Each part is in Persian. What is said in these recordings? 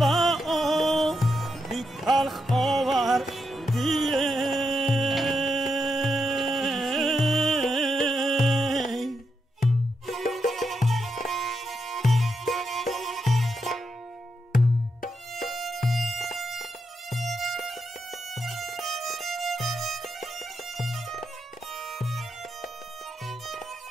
با او بیکار خوار دیه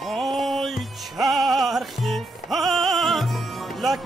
آی چرخی فلک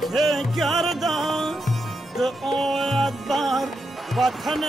گردن آید بر وطن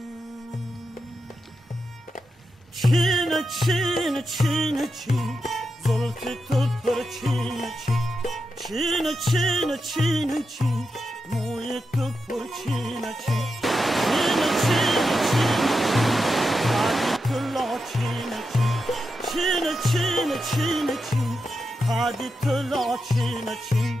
چین چین چین. چین چین خادی تو لا چین چین.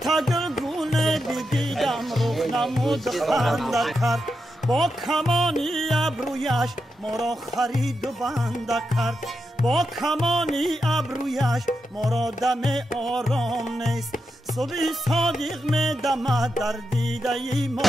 تا گونه دیدم روح نمود خنده کرد با کمانی ابرویش ما را خرید و بنده کرد با کمانی ابرویش مرا دم آرام نیست صبح صادق می دمد در دیده ای ما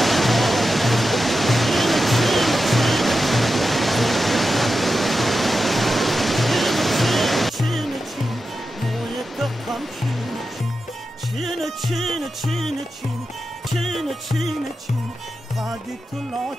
چینه چینه چینه چینه چینه چینه چینه قدی تو لا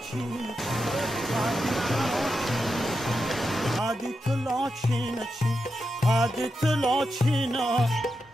china china, aditla china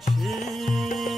china.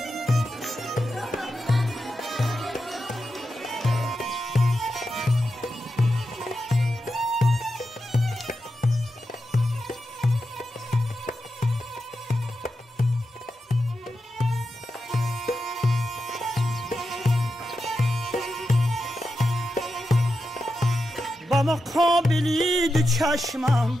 لاچین چی مقابلی دو چشمم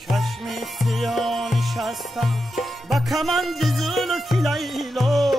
چشمی سیاه نشستم با کمند زلف لیلا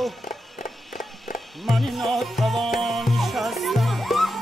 من ناتوان نشستم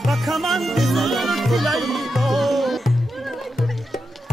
با کمند زلف لیلا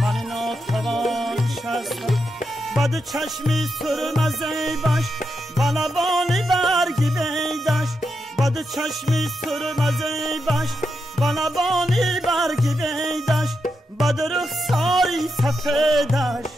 من ناتوان نشستم با دو چشمی سرم زیبش با لبانی برگی بیدش با دو چشمی سرم زیبش بانوانی ساری سفیدش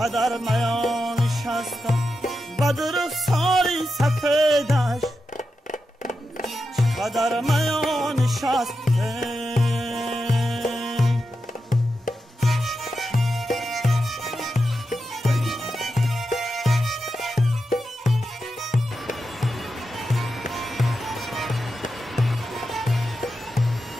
قدر میان شستم بدر ساری سفیدش قدر میان شستم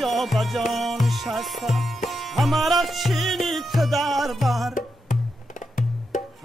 جا بجان شستم همه رفت چینی تو در بر.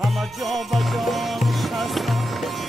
همه جا بجان شستم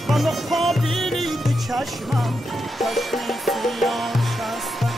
و مقابلی به چشمم. چشمی سیان شستم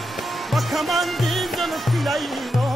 و کمندی زلف لیلا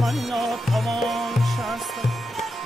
من ناتوان شستم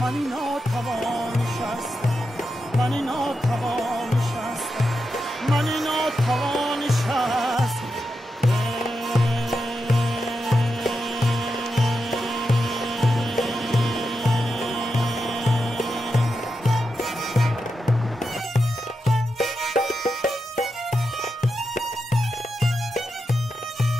من ناتوان شستم من ناتوان شستم من ناتوان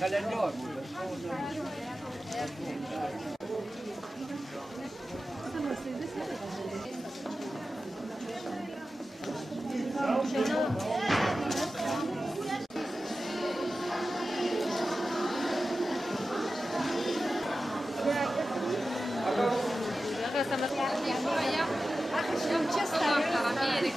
kalendar burada. É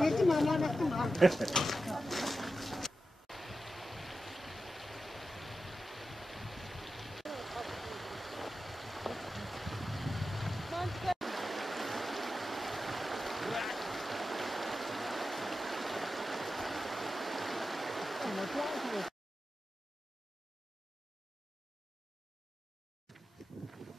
Verdim ama anlattım.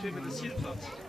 Swimming the Silplatz.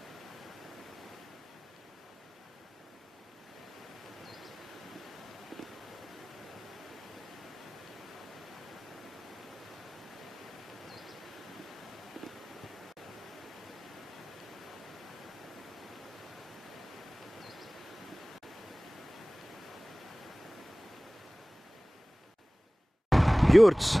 γιούρτς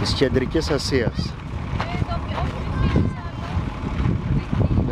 της κεντρικής Ασίας.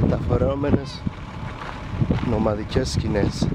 Μεταφορόμενες νομαδικές σκηνές.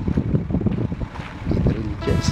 Ιδρυλικές